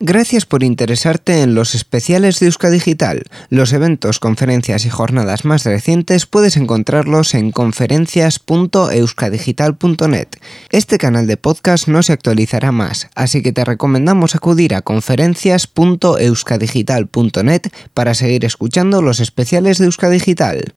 Gracias por interesarte en los especiales de Euskadigital. Los eventos, conferencias y jornadas más recientes puedes encontrarlos en conferencias.euskadigital.net. Este canal de podcast no se actualizará más, así que te recomendamos acudir a conferencias.euskadigital.net para seguir escuchando los especiales de Euskadigital.